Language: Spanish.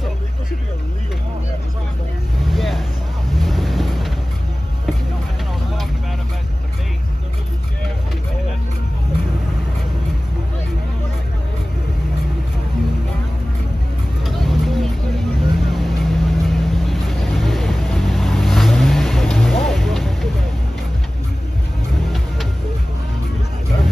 told him, should be illegal.